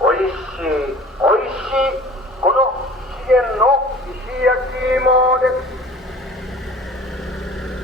おいしいおいしいこの資源の石焼き芋です」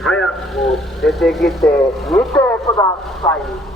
「早く出てきて見てください。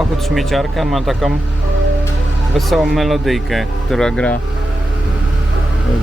Samochód śmieciarka ma taką wesołą melodyjkę, która gra.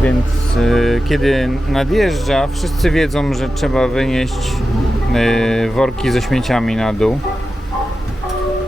Więc y, kiedy nadjeżdża, wszyscy wiedzą, że trzeba wynieść y, worki ze śmieciami na dół.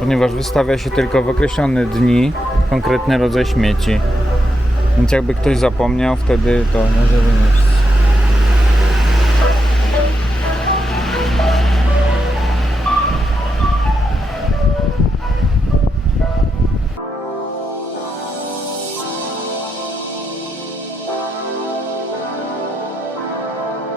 Ponieważ wystawia się tylko w określone dni konkretny rodzaj śmieci. Więc jakby ktoś zapomniał, wtedy to może wynieść.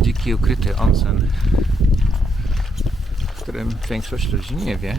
Dziki ukryty onsen, w którym większość ludzi nie wie.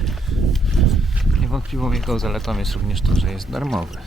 Niewątpliwą jego zaletą jest również to, że jest darmowy.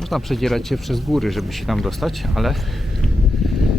Można przedzierać się przez góry, żeby się tam dostać, ale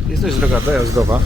jest też droga dojazdowa,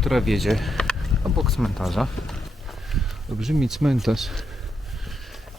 która wiedzie obok cmentarza. Olbrzymi cmentarz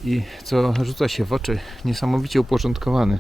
i co rzuca się w oczy, niesamowicie uporządkowany.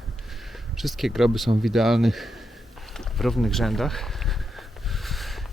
Wszystkie groby są w idealnych, w równych rzędach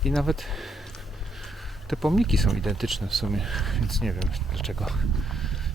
i nawet te pomniki są identyczne w sumie, więc nie wiem dlaczego,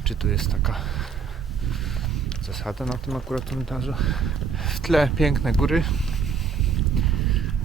czy tu jest taka zasada na tym akurat cmentarzu. W tle piękne góry.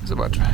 Zobaczmy,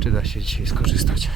czy da się dzisiaj skorzystać.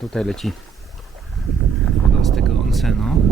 Tutaj leci woda z tego onsenu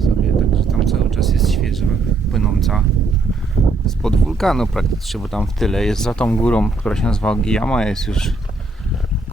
sobie, także tam cały czas jest świeża, płynąca spod wulkanu praktycznie, bo tam w tyle jest za tą górą, która się nazywa Ogiyama, jest już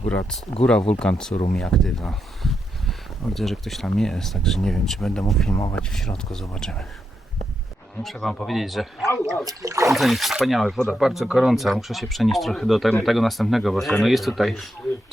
góra, góra wulkan Tsurumi aktywna. Widzę, że ktoś tam jest, także nie wiem, czy będę mógł filmować w środku, zobaczymy. Muszę Wam powiedzieć, że onsen jest wspaniały, woda bardzo gorąca. Muszę się przenieść trochę do tego, tego następnego, bo no jest tutaj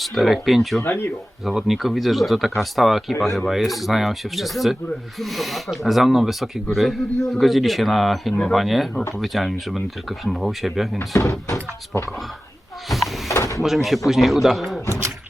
czterech, pięciu zawodników. Widzę, że to taka stała ekipa chyba jest, znają się wszyscy. Za mną wysokie góry. Zgodzili się na filmowanie, bo powiedziałem im, że będę tylko filmował siebie, więc spoko. Może mi się później uda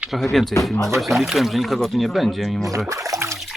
trochę więcej filmować. No, liczyłem, że nikogo tu nie będzie, mimo że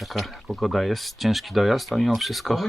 taka pogoda jest, ciężki dojazd, a mimo wszystko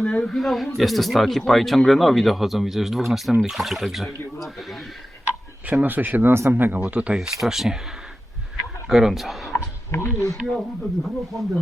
jest to stała ekipa i ciągle nowi dochodzą. Widzę, już dwóch następnych idzie, także przenoszę się do następnego, bo tutaj jest strasznie gorąco. もう全時まメ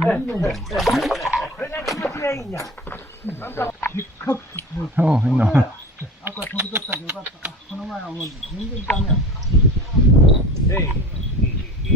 や。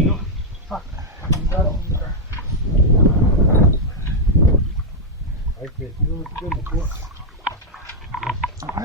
う。は、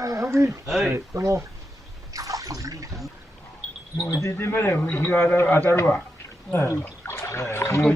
でも。はい。どうも。が当たるわ。たるわ。もう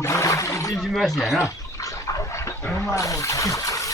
一日目しやな。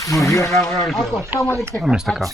もう日がなくなるけど。 Tam jest taka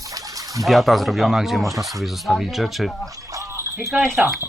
wiata zrobiona, gdzie można sobie zostawić rzeczy,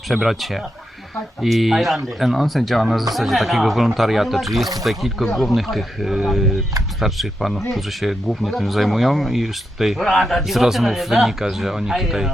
przebrać się. I ten onsen działa na zasadzie takiego wolontariatu, czyli jest tutaj kilku głównych tych y, starszych panów, którzy się głównie tym zajmują i już tutaj z rozmów wynika, że oni tutaj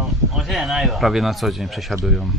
prawie na co dzień przesiadują.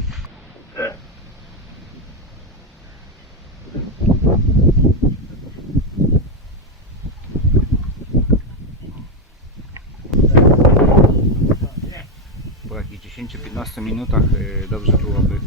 Po jakichś 10-15 minutach y, dobrze byłoby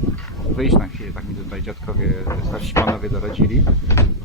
wyjść na chwilę, tak mi tutaj dziadkowie, starsi panowie doradzili.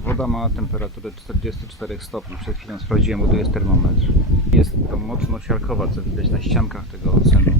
Woda ma temperaturę 44 stopni, przed chwilą sprawdziłem, bo tu jest termometr. Jest to mocno siarkowa, co widać na ściankach tego ocenu.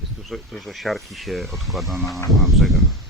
Jest dużo, dużo siarki się odkłada na, na brzegach.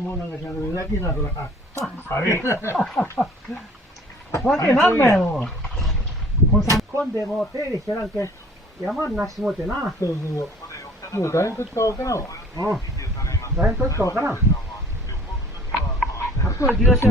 muna na siya. Lagi na sila ka. Sabi. Wag namme mo. Kung saan kon de mo teri sila ke yaman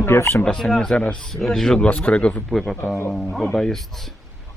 pierwszym basenie zaraz od źródła, z którego wypływa ta woda jest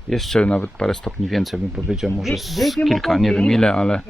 jeszcze nawet parę stopni więcej bym powiedział, może z kilka, nie wiem ile, ale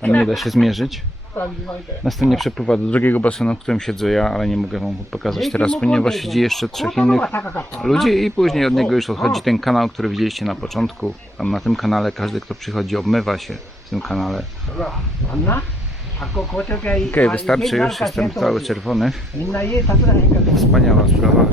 tam nie da się zmierzyć. Następnie przepływa do drugiego basenu, w którym siedzę ja, ale nie mogę wam pokazać teraz, ponieważ siedzi jeszcze trzech innych ludzi i później od niego już odchodzi ten kanał, który widzieliście na początku. Tam na tym kanale każdy, kto przychodzi, obmywa się w tym kanale. Okej, okay, wystarczy już, jestem cały czerwony. Wspaniała sprawa.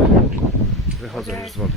Wychodzę już z wody.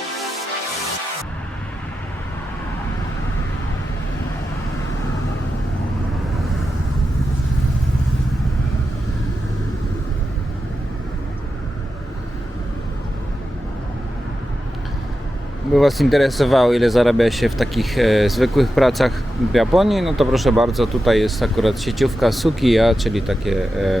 By Was interesowało, ile zarabia się w takich e, zwykłych pracach w Japonii, no to proszę bardzo, tutaj jest akurat sieciówka Sukiya, czyli takie e,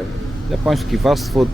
japoński fast food.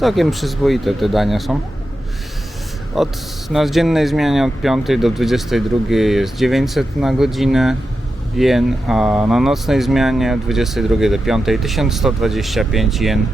Całkiem przyzwoite te dania są. Od na dziennej zmianie od 5 do 22 jest 900 na godzinę jen, a na nocnej zmianie od 22 do 5 1125 jen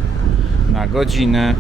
na godzinę.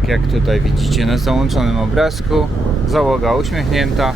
Tak jak tutaj widzicie na załączonym obrazku. Załoga uśmiechnięta.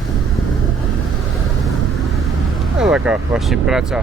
No taka właśnie praca.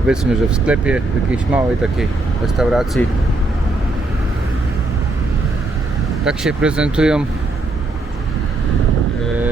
Powiedzmy, że w sklepie, w jakiejś małej takiej restauracji. Tak się prezentują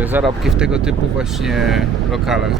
e, zarobki w tego typu właśnie lokalach.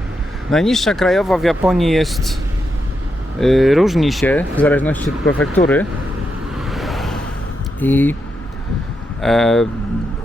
Najniższa krajowa w Japonii jest e, różni się w zależności od prefektury i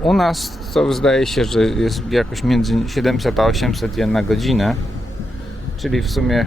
u nas to zdaje się, że jest jakoś między 700 a 800 jen na godzinę. Czyli w sumie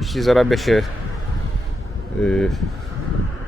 jeśli zarabia się y,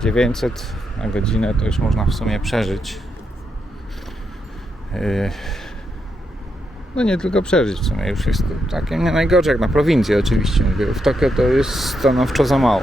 900 na godzinę, to już można w sumie przeżyć. Y, no nie tylko przeżyć, w sumie już jest to takie nie najgorzej jak na prowincji oczywiście. W Tokio to jest stanowczo za mało.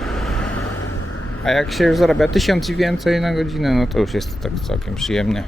A jak się już zarabia tysiąc i więcej na godzinę, no to już jest tak całkiem przyjemnie.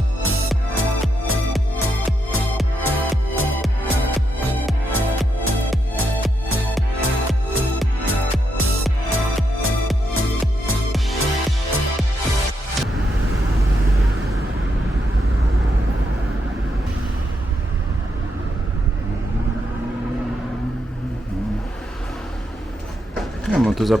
Tu zap...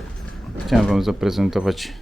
chciałem Wam zaprezentować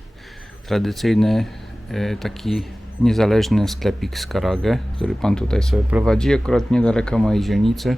tradycyjny e, taki niezależny sklepik z Karage, który Pan tutaj sobie prowadzi, akurat niedaleko mojej dzielnicy.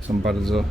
Są bardzo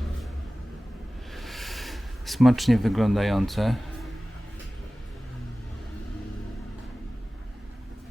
smacznie wyglądające.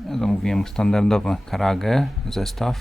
Ja zamówiłem standardowe Karage, zestaw.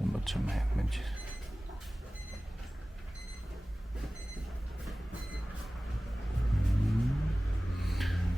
Zobaczymy jak będzie.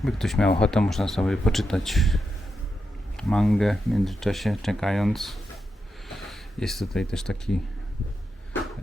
Jakby ktoś miał ochotę, można sobie poczytać mangę w międzyczasie, czekając. Jest tutaj też taki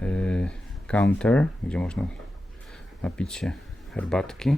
y, counter, gdzie można napić się herbatki.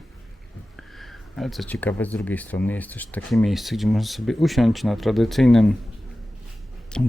Ale co ciekawe, z drugiej strony jest też takie miejsce, gdzie można sobie usiąść na tradycyjnym,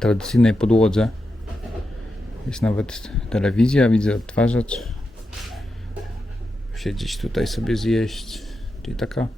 tradycyjnej podłodze. Jest nawet telewizja, widzę odtwarzacz. Siedzieć tutaj sobie zjeść. Czyli taka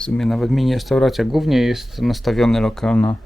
w sumie nawet mini restauracja. Głównie jest nastawiony lokal na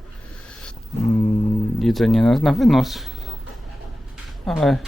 mm, jedzenie na, na wynos. Ale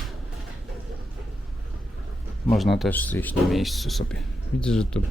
można też zjeść na miejscu sobie. Widzę, że tu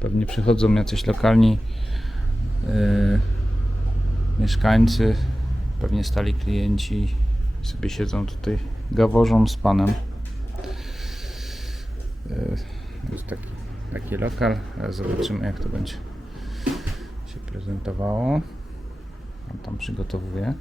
pewnie przychodzą jacyś lokalni yy, mieszkańcy, pewnie stali klienci sobie siedzą tutaj, gaworzą z panem. Yy, jest taki, taki lokal, zobaczymy jak to będzie prezentowało. On tam przygotowuje.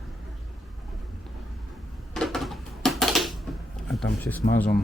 A tam się smażą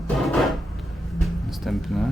następne.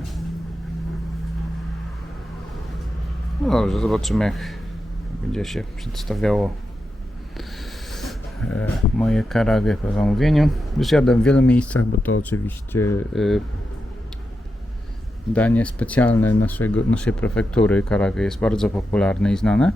No dobrze, zobaczymy jak będzie się przedstawiało e, moje karagę po zamówieniu. Już jadłem w wielu miejscach, bo to oczywiście e, danie specjalne naszego, naszej prefektury. Karage jest bardzo popularne i znane.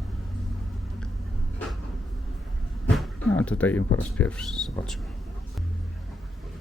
No, a tutaj jem po raz pierwszy, zobaczymy.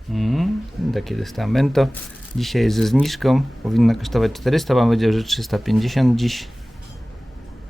Mm, takie testamento. Dzisiaj jest ze zniżką. Powinno kosztować 400, pan powiedział, że 350 dziś.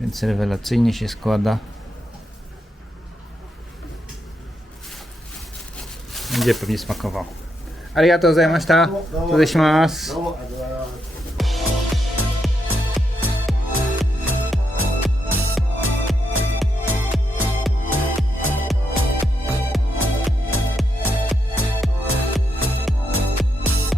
Więc rewelacyjnie się składa. Będzie pewnie smakował. Arigatou gozaimashita. 失礼します。 どうもありがとうございます